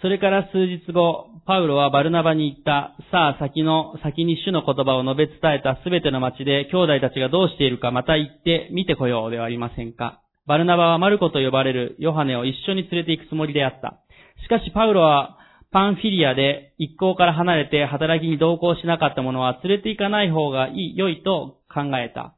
それから数日後、パウロはバルナバに行った。さあ、先の、先に主の言葉を述べ伝えたすべての町で兄弟たちがどうしているかまた行って見てこようではありませんか。バルナバはマルコと呼ばれるヨハネを一緒に連れて行くつもりであった。しかしパウロはパンフィリアで一行から離れて働きに同行しなかった者は連れて行かない方がいい、良いと考えた。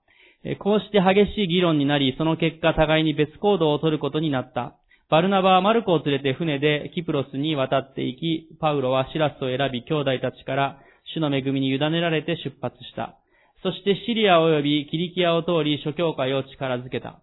こうして激しい議論になり、その結果互いに別行動を取ることになった。バルナバはマルコを連れて船でキプロスに渡って行き、パウロはシラスを選び兄弟たちから主の恵みに委ねられて出発した。そしてシリア及びキリキアを通り諸教会を力づけた。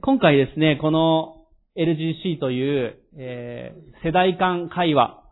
今回ですね、この LGC という、えー、世代間会話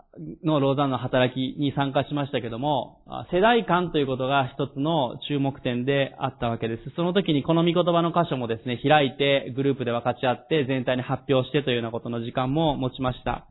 のローザンの働きに参加しましたけども、世代間ということが一つの注目点であったわけです。その時にこの見言葉の箇所もですね、開いてグループで分かち合って全体に発表してというようなことの時間も持ちました。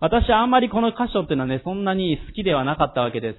私はあんまりこの箇所っていうのはね、そんなに好きではなかったわけです。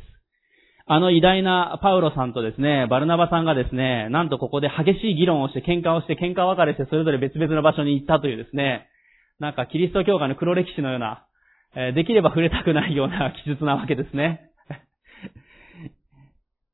あの偉大なパウロさんとですね、バルナバさんがですね、なんとここで激しい議論をして喧嘩をして喧嘩別れしてそれぞれ別々の場所に行ったというですね、なんかキリスト教会の黒歴史のようなえできれば触れたくないような 記述なわけですね。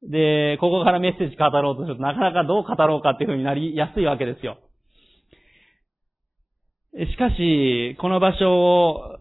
で、ここからメッセージ語ろうとすると、なかなかどう語ろうかっていうふうになりやすいわけですよ。しかし、この場所を、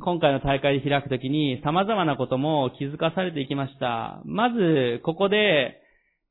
今回の大会で開くときに様々なことも気づかされていきました。まず、ここで、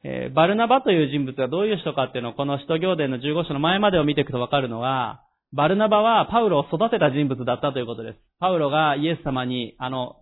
えバルナバという人物がどういう人かっていうのをこの使徒行伝の15章の前までを見ていくとわかるのは、バルナバはパウロを育てた人物だったということです。パウロがイエス様に、あの、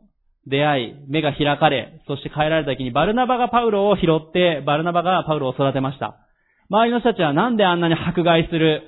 出会い、目が開かれ、そして帰られた時にバルナバがパウロを拾って、バルナバがパウロを育てました。周りの人たちはなんであんなに迫害する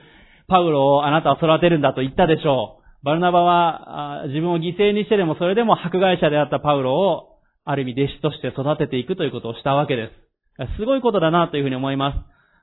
パウロをあなたは育てるんだと言ったでしょう。バルナバは自分を犠牲にしてでもそれでも迫害者であったパウロをある意味弟子として育てていくということをしたわけです。すごいことだなというふうに思います。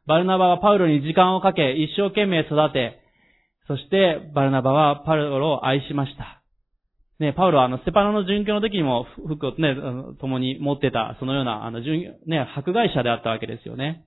バルナバはパウロに時間をかけ一生懸命育て、そしてバルナバはパウロを愛しました。ね、パウロはあの、ステパノの殉教の時にも服をね、共に持ってた、そのような、あの、殉ね、迫害者であったわけですよね。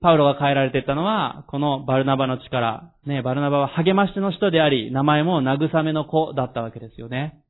パウロが変えられていったのは、このバルナバの力。ね、バルナバは励ましの人であり、名前も慰めの子だったわけですよね。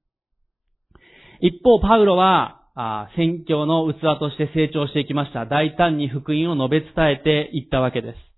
一方、パウロは、あ宣教の器として成長していきました。大胆に福音を述べ伝えていったわけです。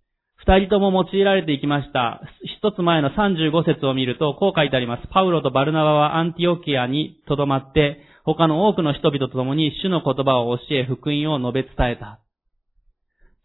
二人とも用いられていきました。一つ前の35節を見ると、こう書いてあります。パウロとバルナバはアンティオキアに留まって、他の多くの人々と共に主の言葉を教え、福音を述べ伝えた。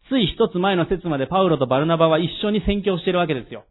つい一つ前の説までパウロとバルナバは一緒に宣教しているわけですよ。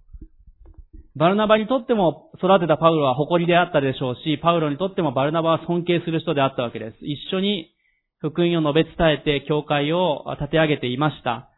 バルナバにとっても育てたパウロは誇りであったでしょうし、パウロにとってもバルナバは尊敬する人であったわけです。一緒に福音を述べ伝えて教会を立て上げていました。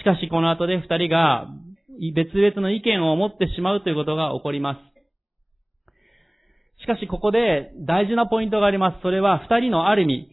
しかしこの後で二人が別々の意見を持ってしまうということが起こります。しかしここで大事なポイントがあります。それは二人のある意味、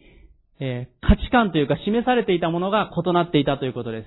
えー価値観というか示されていたものが異なっていたということで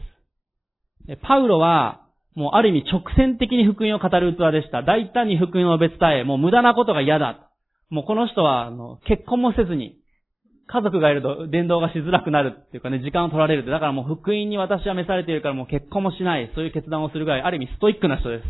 す。パウロはもうある意味直線的に福音を語る器でした。大胆に福音を述べ伝え、もう無駄なことが嫌だ。もうこの人はあの結婚もせずに、家族がいると伝道がしづらくなるっていうかね、時間を取られるって。だからもう福音に私は召されているからもう結婚もしない。そういう決断をするぐらい、ある意味ストイックな人です。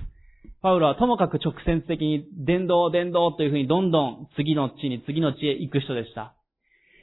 パウロはともかく直線的に伝道、伝道というふうにどんどん次の地に次の地へ行く人でした。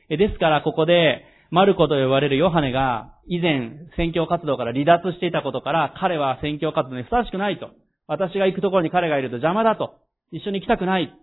ですからここで、マルコと呼ばれるヨハネが以前宣教活動から離脱していたことから彼は宣教活動にふさわしくないと。私が行くところに彼がいると邪魔だと。一緒に行きたくない。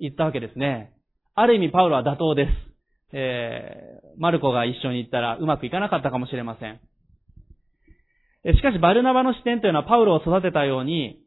言ったわけですね。ある意味パウロは妥当です。えー、マルコが一緒に行ったらうまくいかなかったかもしれません。しかしバルナバの視点というのはパウロを育てたように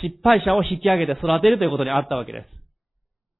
失敗者を引き上げて育てるということにあったわけです。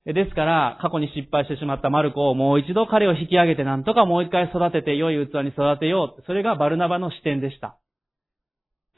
ですから、過去に失敗してしまったマルコをもう一度彼を引き上げてなんとかもう一回育てて良い器に育てよう。それがバルナバの視点でした。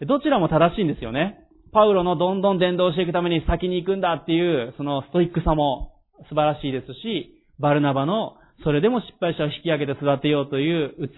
どちらも正しいんですよね。パウロのどんどん伝道していくために先に行くんだっていう、そのストイックさも素晴らしいですし、バルナバのそれでも失敗者を引き上げて育てようという器、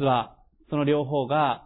その両方が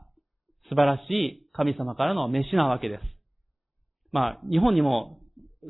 素晴らしい神様からの飯なわけです。まあ、日本にも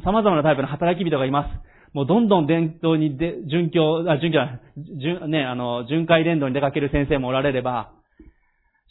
様々なタイプの働き人がいます。もうどんどん伝統にで、巡教、あ、巡教、ね、あの、巡回伝道に出かける先生もおられれば、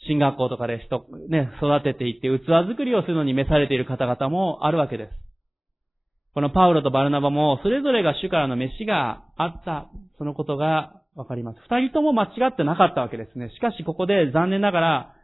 進学校とかで人、ね、育てていって器作りをするのに召されている方々もあるわけです。このパウロとバルナバも、それぞれが主からの飯があった、そのことがわかります。二人とも間違ってなかったわけですね。しかしここで残念ながら、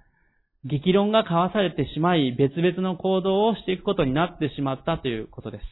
激論が交わされてしまい、別々の行動をしていくことになってしまったということです。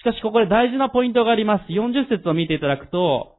しかしここで大事なポイントがあります。40節を見ていただくと、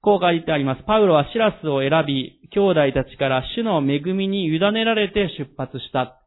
こう書いてあります。パウロはシラスを選び、兄弟たちから主の恵みに委ねられて出発した。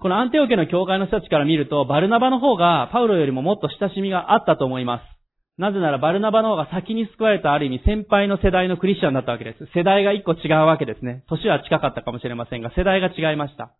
このアンテオ家の教会の人たちから見ると、バルナバの方がパウロよりももっと親しみがあったと思います。なぜならバルナバの方が先に救われたある意味先輩の世代のクリスチャンだったわけです。世代が一個違うわけですね。年は近かったかもしれませんが、世代が違いました。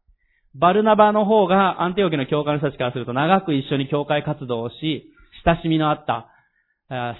バルナバの方がアンテオ家の教会の人たちからすると長く一緒に教会活動をし、親しみのあった、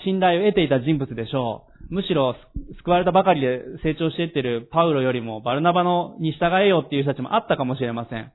信頼を得ていた人物でしょう。むしろ救われたばかりで成長していってるパウロよりもバルナバのに従えよっていう人たちもあったかもしれません。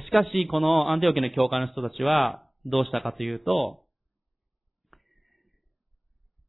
しかし、このアンテオ家の教会の人たちはどうしたかというと、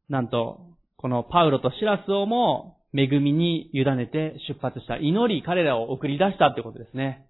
なんと、このパウロとシラスをも恵みに委ねて出発した。祈り彼らを送り出したということですね。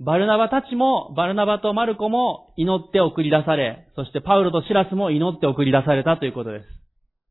バルナバたちも、バルナバとマルコも祈って送り出され、そしてパウロとシラスも祈って送り出されたということです。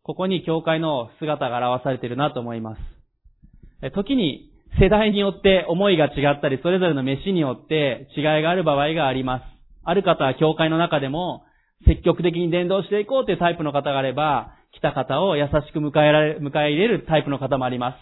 ここに教会の姿が表されているなと思います。時に世代によって思いが違ったり、それぞれの飯によって違いがある場合があります。ある方は教会の中でも積極的に伝道していこうというタイプの方があれば、来た方を優しく迎えられ、迎え入れるタイプの方もあります。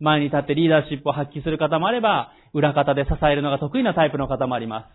前に立ってリーダーシップを発揮する方もあれば、裏方で支えるのが得意なタイプの方もありま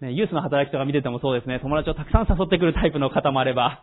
す。ね、ユースの働きとか見ててもそうですね、友達をたくさん誘ってくるタイプの方もあれば、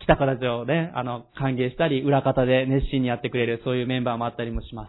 来た方をね、あの、歓迎したり、裏方で熱心にやってくれる、そういうメンバーもあったりもしま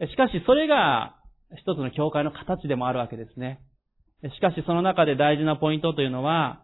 す。しかし、それが、一つの教会の形でもあるわけですね。しかし、その中で大事なポイントというのは、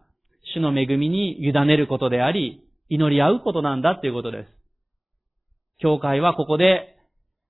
主の恵みに委ねることであり、祈り合うことなんだということです。教会はここで、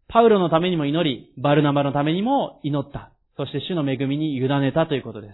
パウロのためにも祈り、バルナバのためにも祈った。そして主の恵みに委ねたということです。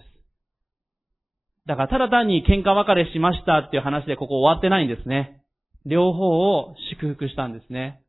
だからただ単に喧嘩別れしましたっていう話でここ終わってないんですね。両方を祝福したんですね。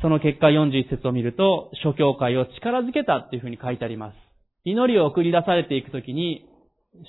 その結果41節を見ると、諸教会を力づけたっていうふうに書いてあります。祈りを送り出されていくときに、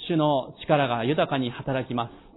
主の力が豊かに働きます。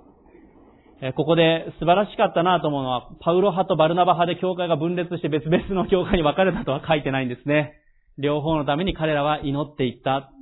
ここで素晴らしかったなと思うのは、パウロ派とバルナバ派で教会が分裂して別々の教会に分かれたとは書いてないんですね。両方のために彼らは祈っていった。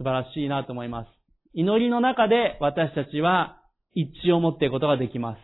素晴らしいなと思います。祈りの中で私たちは一致を持っていくことができます。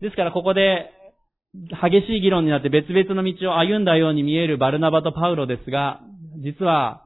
ですからここで激しい議論になって別々の道を歩んだように見えるバルナバとパウロですが、実は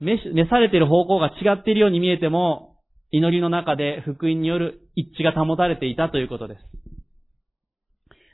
召されている方向が違っているように見えても、祈りの中で福音による一致が保たれていたということです。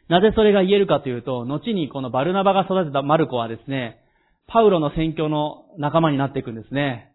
なぜそれが言えるかというと、後にこのバルナバが育てたマルコはですね、パウロの宣教の仲間になっていくんですね。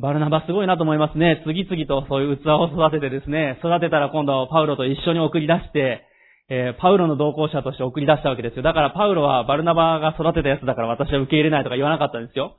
バルナバすごいなと思いますね。次々とそういう器を育ててですね、育てたら今度はパウロと一緒に送り出して、えー、パウロの同行者として送り出したわけですよ。だからパウロはバルナバが育てたやつだから私は受け入れないとか言わなかったんですよ。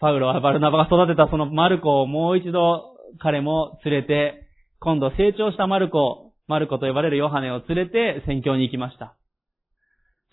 パウロはバルナバが育てたそのマルコをもう一度彼も連れて、今度成長したマルコ、マルコと呼ばれるヨハネを連れて宣教に行きました。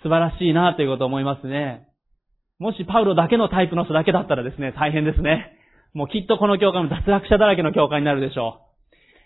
素晴らしいなということを思いますね。もしパウロだけのタイプの人だけだったらですね、大変ですね。もうきっとこの教会も脱落者だらけの教会になるでしょ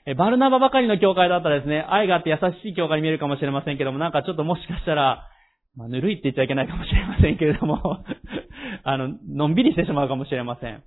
う。え、バルナバばかりの教会だったらですね、愛があって優しい教会に見えるかもしれませんけども、なんかちょっともしかしたら、まあ、ぬるいって言っちゃいけないかもしれませんけれども あの、のんびりしてしまうかもしれません。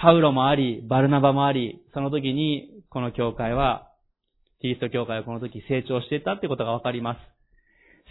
パウロもあり、バルナバもあり、その時に、この教会は、キリスト教会はこの時成長していったってことがわかります。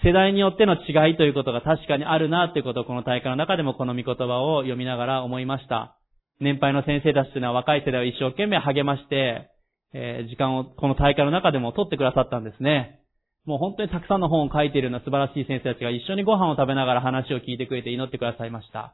世代によっての違いということが確かにあるなっていうことをこの大会の中でもこの御言葉を読みながら思いました。年配の先生たちというのは若い世代を一生懸命励まして、えー、時間をこの大会の中でも取ってくださったんですね。もう本当にたくさんの本を書いているような素晴らしい先生たちが一緒にご飯を食べながら話を聞いてくれて祈ってくださいました。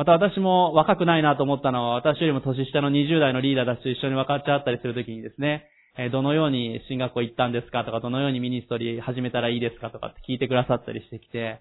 また私も若くないなと思ったのは、私よりも年下の20代のリーダーたちと一緒に分かっちゃったりするときにですね、どのように進学校行ったんですかとか、どのようにミニストリー始めたらいいですかとかって聞いてくださったりしてきて、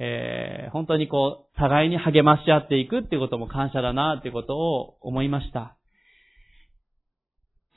えー、本当にこう、互いに励まし合っていくっていうことも感謝だなっていうことを思いました。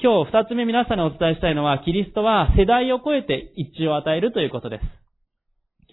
今日二つ目皆さんにお伝えしたいのは、キリストは世代を超えて一致を与えるということです。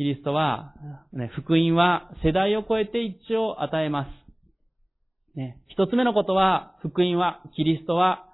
キリストは、ね、福音は世代を超えて一致を与えます。ね、一つ目のことは、福音は、キリストは、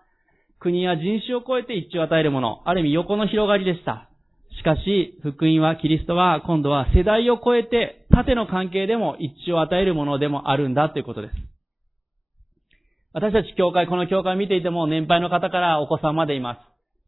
国や人種を超えて一致を与えるもの、ある意味横の広がりでした。しかし、福音は、キリストは、今度は世代を超えて、縦の関係でも一致を与えるものでもあるんだということです。私たち教会、この教会を見ていても、年配の方からお子さんまでいま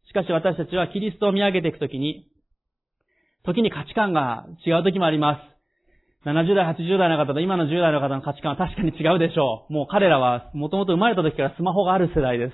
す。しかし私たちはキリストを見上げていくときに、時に価値観が違う時もあります。70代、80代の方と今の10代の方の価値観は確かに違うでしょう。もう彼らはもともと生まれた時からスマホがある世代です。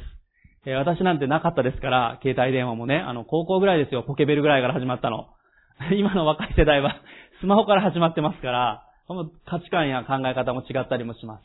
え私なんてなかったですから、携帯電話もね、あの、高校ぐらいですよ、ポケベルぐらいから始まったの。今の若い世代はスマホから始まってますから、この価値観や考え方も違ったりもしま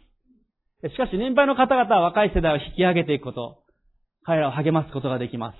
す。しかし年配の方々は若い世代を引き上げていくこと、彼らを励ますことができます。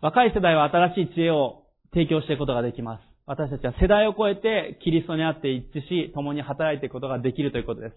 若い世代は新しい知恵を提供していくことができます。私たちは世代を超えてキリストにあって一致し、共に働いていくことができるということです。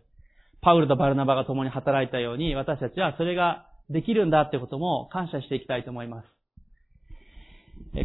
パウルとバルナバが共に働いたように、私たちはそれができるんだってことも感謝していきたいと思います。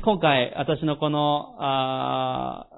今回、私のこの、あ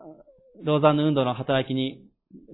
ローザンヌ運動の働きに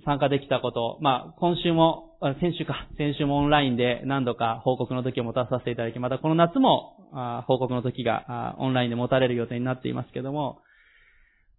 参加できたこと、まあ、今週も、先週か、先週もオンラインで何度か報告の時を持たさせていただき、またこの夏もあ報告の時がオンラインで持たれる予定になっていますけども、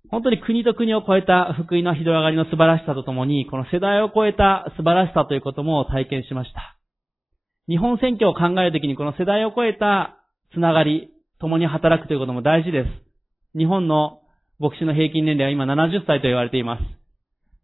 本当に国と国を超えた福音の広がりの素晴らしさとともに、この世代を超えた素晴らしさということも体験しました。日本選挙を考えるときにこの世代を超えたつながり、共に働くということも大事です。日本の牧師の平均年齢は今70歳と言われています。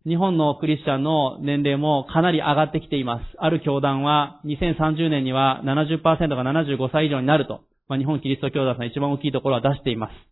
日本のクリスチャンの年齢もかなり上がってきています。ある教団は2030年には70%が75歳以上になると、まあ、日本キリスト教団の一番大きいところは出しています。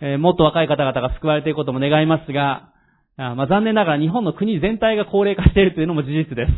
え、もっと若い方々が救われていくことも願いますが、あまあ、残念ながら日本の国全体が高齢化しているというのも事実です。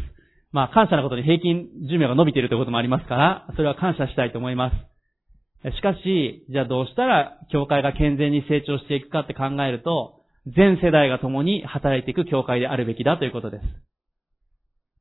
まあ、感謝なことに平均寿命が伸びているということもありますから、それは感謝したいと思います。しかし、じゃあどうしたら教会が健全に成長していくかって考えると、全世代が共に働いていく教会であるべきだということです。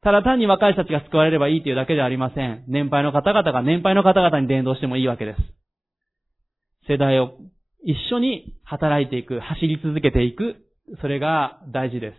ただ単に若い人たちが救われればいいというだけではありません。年配の方々が年配の方々に伝道してもいいわけです。世代を一緒に働いていく、走り続けていく、それが大事です。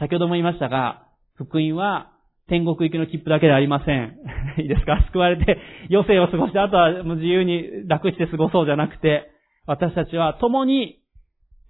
先ほども言いましたが、福音は天国行きの切符だけではありません。いいですか？救われて余生を過ごして、あとはもう自由に楽して過ごそうじゃなくて、私たちは共に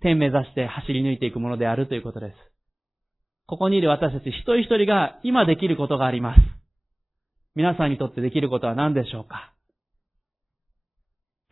天目指して走り抜いていくものであるということです。ここにいる私たち一人一人が今できることがあります。皆さんにとってできることは何でしょうか？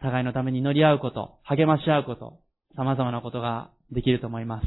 互いのために祈り合うこと、励まし合うこと、様々なことができると思います。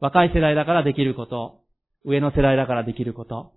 若い世代だからできること、上の世代だからできること、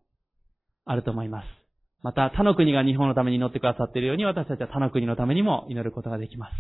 あると思います。また、他の国が日本のために祈ってくださっているように、私たちは他の国のためにも祈ることができます。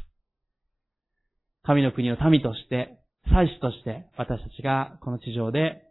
神の国の民として、祭司として、私たちがこの地上で、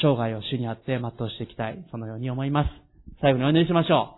生涯を主にあって全うしていきたい。そのように思います。最後にお祈りしましょう。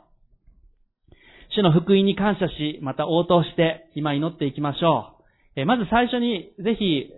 主の福音に感謝し、また応答して、今祈っていきましょう。えまず最初に、ぜひ、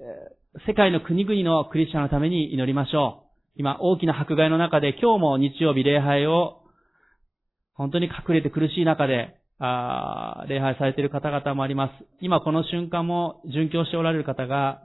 世界の国々のクリスチャンのために祈りましょう。今、大きな迫害の中で、今日も日曜日礼拝を、本当に隠れて苦しい中で、あ礼拝されている方々もあります。今この瞬間も殉教しておられる方が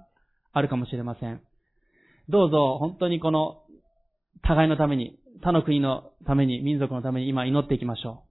あるかもしれません。どうぞ本当にこの互いのために、他の国のために、民族のために今祈っていきましょう。